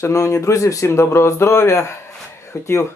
Шановні друзі, всім доброго здоров'я. Хотів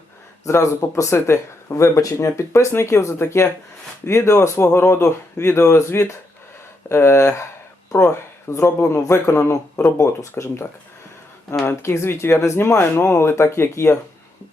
зразу попросити вибачення підписників за таке відео свого роду, відеозвіт е, про зроблену виконану роботу, скажімо так. Е, таких звітів я не знімаю, ну, але так як є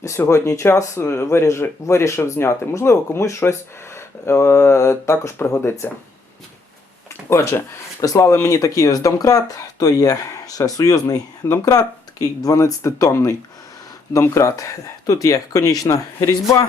сьогодні час, е, вирішив, вирішив зняти. Можливо, комусь щось е, також пригодиться. Отже, прислали мені такий ось домкрат, то є ще союзний домкрат, такий 12-тонний домкрат. Тут є конічна різьба.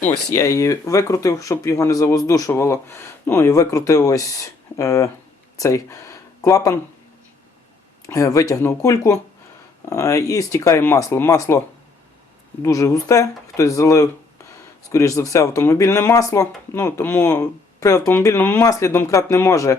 Ось я її викрутив, щоб його не завоздушувало. Ну і викрутив ось е, цей клапан, е, витягнув кульку е, і стікає масло. Масло дуже густе, хтось залив, скоріш за все, автомобільне масло. Ну, тому при автомобільному маслі домкрат не може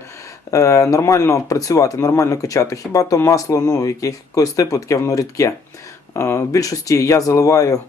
е, нормально працювати, нормально качати. Хіба то масло ну, якогось типу таке воно рідке. Е, в більшості я заливаю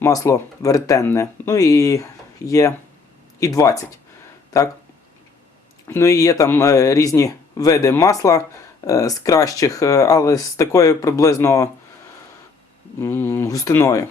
масло веретенне. Ну і є і 20. Так? Ну і є там е, різні види масла з кращих, але з такою приблизно густиною.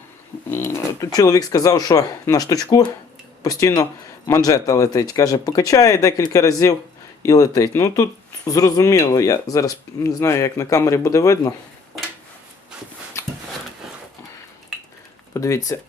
Тут чоловік сказав, що на штучку постійно манжета летить. Каже, покачає декілька разів і летить. Ну тут зрозуміло, я зараз не знаю, як на камері буде видно. Подивіться,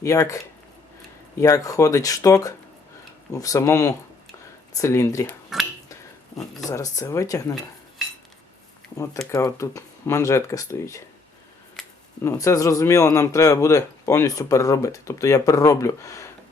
як, як ходить шток в самому циліндрі. От зараз це витягнемо. От така от тут манжетка стоїть. Ну, це зрозуміло, нам треба буде повністю переробити. Тобто я перероблю,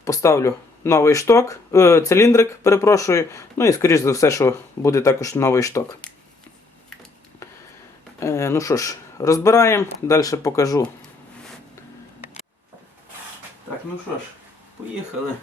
поставлю новий шток, е, циліндрик, перепрошую. Ну і скоріш за все, що буде також новий шток. Е, ну що ж, розбираємо, далі покажу. Так, ну що ж, поїхали.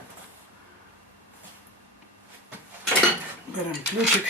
Беремо ключик.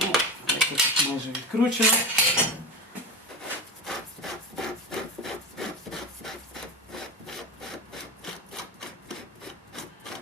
О, як тут майже відкручено.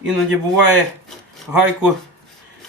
Іноді буває гайку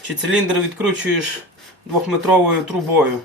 чи циліндр відкручуєш двохметровою трубою.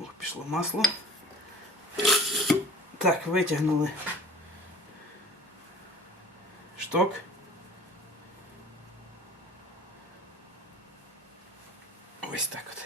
Ох, пішло масло. Так, витягнули шток. Ось так от.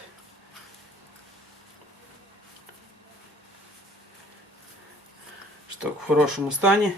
Шток в хорошому стані.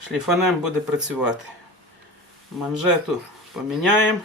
Шліфанем буде працювати. Манжету поміняємо.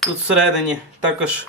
Тут всередині також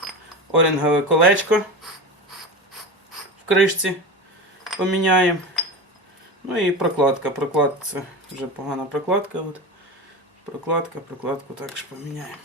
орінгове колечко в кришці поміняємо. Ну і прокладка. Прокладка це вже погана прокладка. От. Прокладка, прокладку також поміняємо.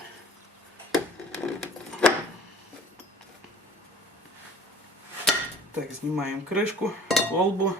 Так, знімаємо кришку, колбу.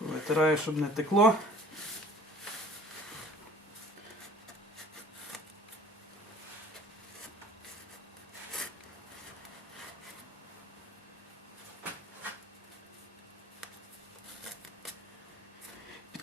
Витираю, щоб не текло.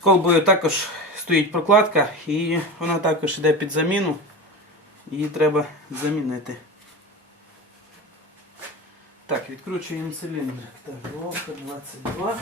Колбою також стоїть прокладка і вона також йде під заміну. Її треба замінити. Так, відкручуємо циліндрик. Так, головка 22.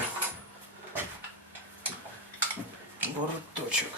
Вороточок.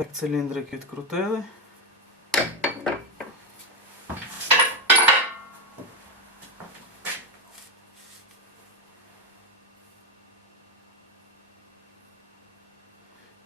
Так, циліндрик відкрутили.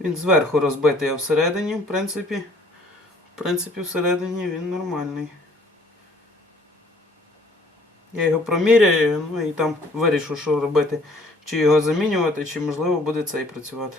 Він зверху розбитий, а всередині, в принципі, в принципі, всередині він нормальний. Я його проміряю, ну і там вирішу, що робити, чи його замінювати, чи можливо буде цей працювати.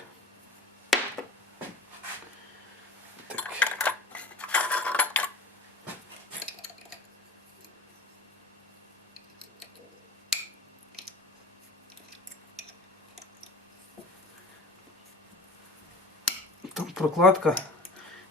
Прокладка,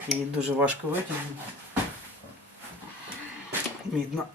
її дуже важко витягнути. Мідна.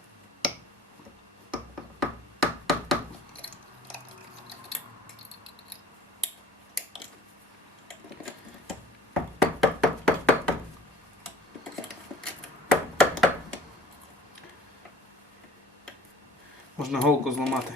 Можна голку зламати.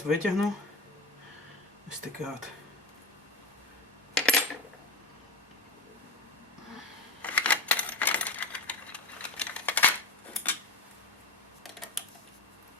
От витягнув. Ось таке от.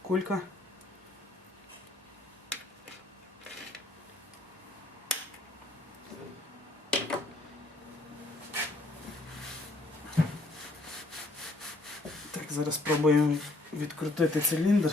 Кулька. Так, зараз спробуємо відкрутити циліндр.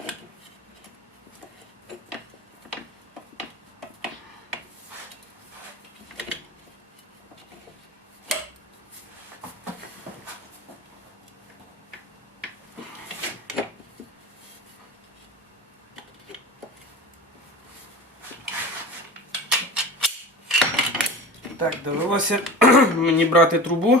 Так, довелося мені брати трубу,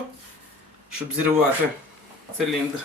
щоб зірвати циліндр.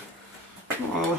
Ну, але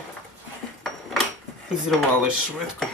зірвалось швидко.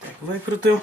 Так, викрутив.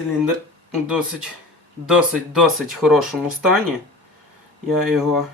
Циліндр у досить, досить, досить хорошому стані. Я його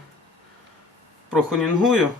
прохонінгую,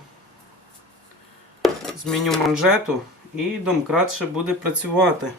зміню манжету і домкрат ще буде працювати.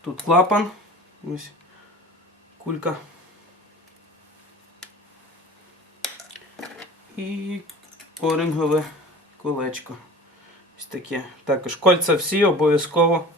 Тут клапан, ось кулька. І орингове колечко. Ось таке. Також кольця всі обов'язково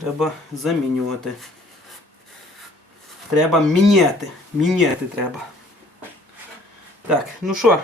треба замінювати. Треба міняти. Міняти треба. Так, ну що,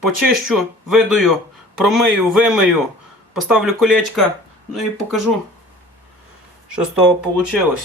почищу, видаю, промию, вимию, поставлю колечка, ну і покажу, що з того вийшло.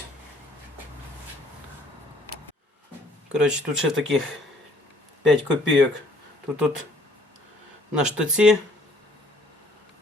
Коротше, тут ще таких 5 копійок. Тут тут на штаці.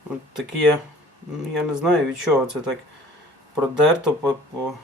От такі, ну, я не знаю від чого це так продерто по, по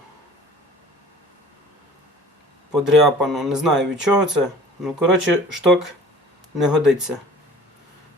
подряпано. Не знаю від чого це. Ну, коротше, шток не годиться.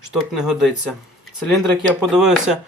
Шток не годиться. Циліндр, як я подивився,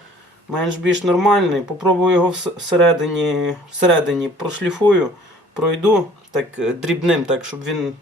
менш більш нормальний. Попробую його всередині, всередині прошліфую, пройду так е, дрібним, так, щоб він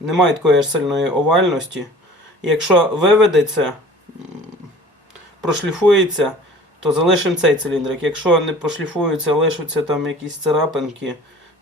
не має такої сильної овальності. Якщо виведеться, прошліфується, то залишимо цей циліндрик. Якщо не пошліфуються лишаться там якісь царапинки,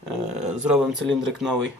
е, зробимо циліндрик новий.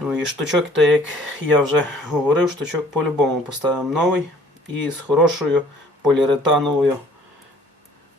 Ну і штучок, так як я вже говорив, штучок по-любому поставимо новий і з хорошою поліуретановою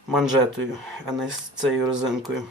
манжетою, а не з цією резинкою.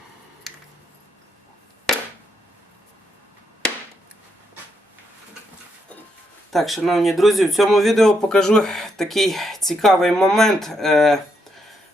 Так, шановні друзі, в цьому відео покажу такий цікавий момент. Е,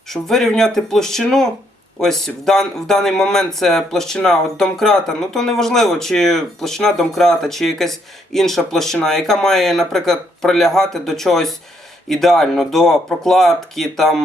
щоб вирівняти площину, ось в, дан, в даний момент це площина от домкрата, ну то не важливо, чи площина домкрата, чи якась інша площина, яка має, наприклад, прилягати до чогось ідеально, до прокладки, там,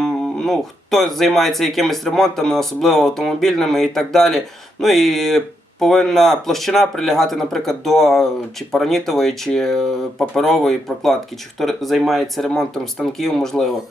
ну, хто займається якимись ремонтами, особливо автомобільними і так далі. Ну і повинна площина прилягати, наприклад, до чи паранітової, чи е, паперової прокладки, чи хто займається ремонтом станків, можливо.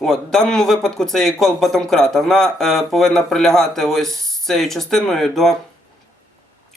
От, в даному випадку це є колба домкрата. Вона е, повинна прилягати ось цією частиною до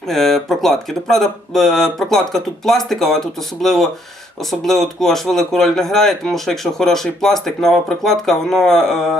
е, прокладки. Ну, правда, е, прокладка тут пластикова, тут особливо, особливо таку аж велику роль не грає, тому що якщо хороший пластик, нова прокладка, воно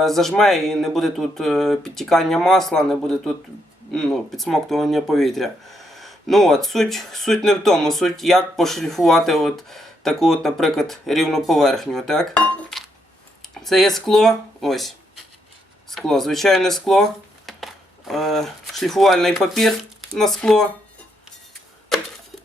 е, зажме і не буде тут е, підтікання масла, не буде тут ну, підсмоктування повітря. Ну от, суть, суть не в тому, суть як пошліфувати от таку, от, наприклад, рівну поверхню. Так? Це є скло. Ось. Скло, звичайне скло. Е, шліфувальний папір на скло.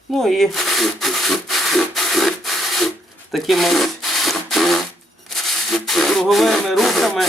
Ну і такими ось круговими рухами.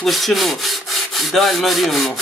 Площину ідеально рівну.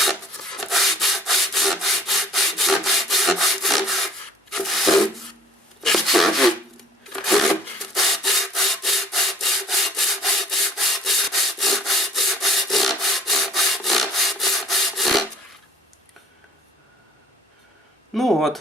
Ну от,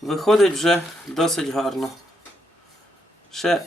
виходить вже досить гарно. Ще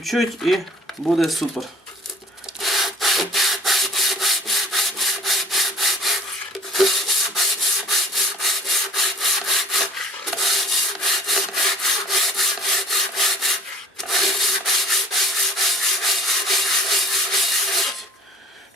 чуть-чуть і буде супер.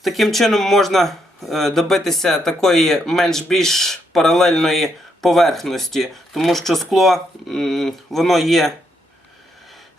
Таким чином можна е, добитися такої менш-більш паралельної поверхності, тому що скло воно є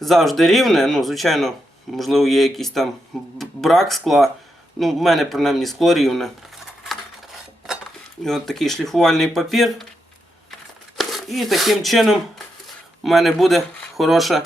завжди рівне. Ну, звичайно, можливо, є якийсь там брак скла. Ну, в мене принаймні скло рівне. І от такий шліфувальний папір. І таким чином у мене буде хороше,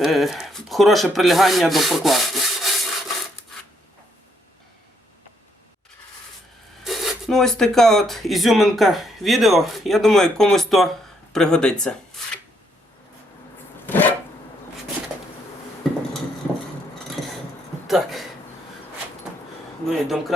е, хороше прилягання до прокладки. Ну, ось така от ізюминка відео. Я думаю, комусь то пригодиться. Так.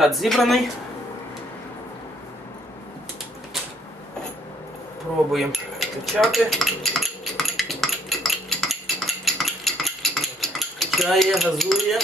Ну зібраний. Пробуємо качати. Качає, газує.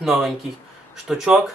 Новенький штучок.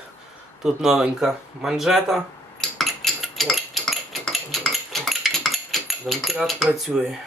Тут новенька манжета. Домкрат працює.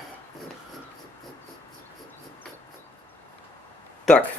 Так,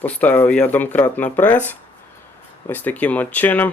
поставив я домкрат на прес. Ось таким от чином.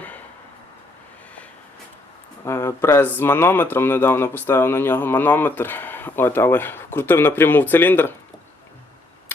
Е, Прес з манометром, недавно поставив на нього манометр, от, але вкрутив напряму в циліндр.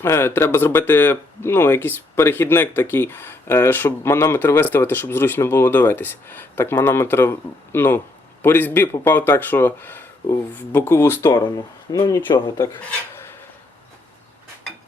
Е, Треба зробити ну, якийсь перехідник такий, е, щоб манометр виставити, щоб зручно було дивитися. Так манометр ну, по різьбі попав так, що в бокову сторону. Ну нічого, так.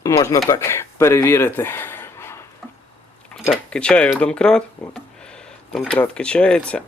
Можна так перевірити. Так, качаю домкрат. От. Домкрат качається.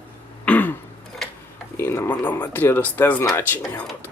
І на манометрі росте значення. От.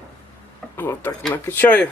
От так накачаю.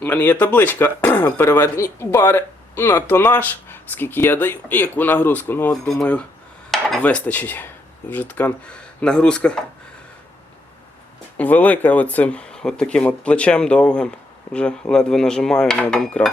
У мене є табличка переведені бари на тонаж, скільки я даю і яку нагрузку. Ну от думаю, вистачить. Вже така нагрузка велика оцим от таким от плечем довгим. Вже ледве нажимаю на домкрат.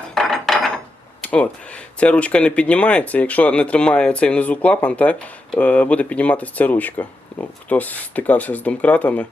От. Ця ручка не піднімається, якщо не тримає цей внизу клапан, так, е, буде підніматися ця ручка. Ну, хто стикався з домкратами,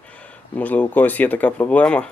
можливо, у когось є така проблема.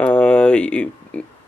Е,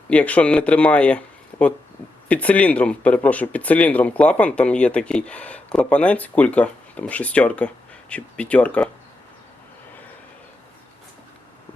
якщо не тримає от, під циліндром, перепрошую, під циліндром клапан, там є такий клапанець, кулька, там шестерка чи п'ятерка.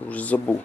Вже забув.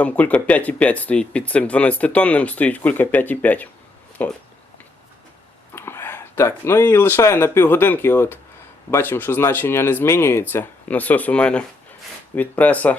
Там кулька 5,5 стоїть під цим 12-тонним, стоїть кулька 5,5. От. Так, ну і лишаю на півгодинки. От. Бачимо, що значення не змінюється. Насос у мене від преса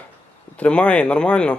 тримає нормально.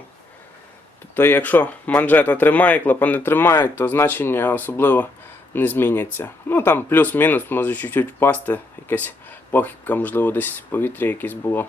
Тобто, якщо манжета тримає, клапани тримають, то значення особливо не зміняться. Ну там плюс-мінус, може чуть-чуть впасти, якась похибка, можливо, десь повітря якесь було.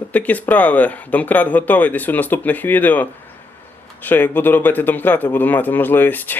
От такі справи. Домкрат готовий, десь у наступних відео. Ще як буду робити домкрат, я буду мати можливість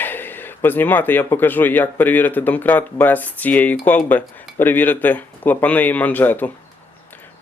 познімати. Я покажу, як перевірити домкрат без цієї колби, перевірити клапани і манжету.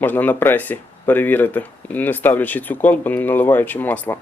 Можна на пресі перевірити, не ставлячи цю колбу, не наливаючи масла.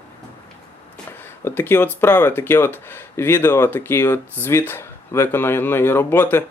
От такі от справи, такі от відео, такий от звіт виконаної роботи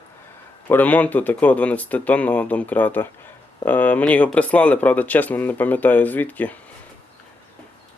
по ремонту такого 12-тонного домкрата. Е, мені його прислали, правда, чесно, не пам'ятаю звідки.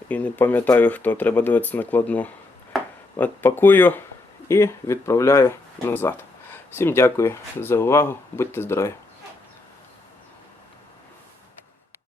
І не пам'ятаю хто, треба дивитися накладну. От пакую і відправляю назад. Всім дякую за увагу, будьте здорові!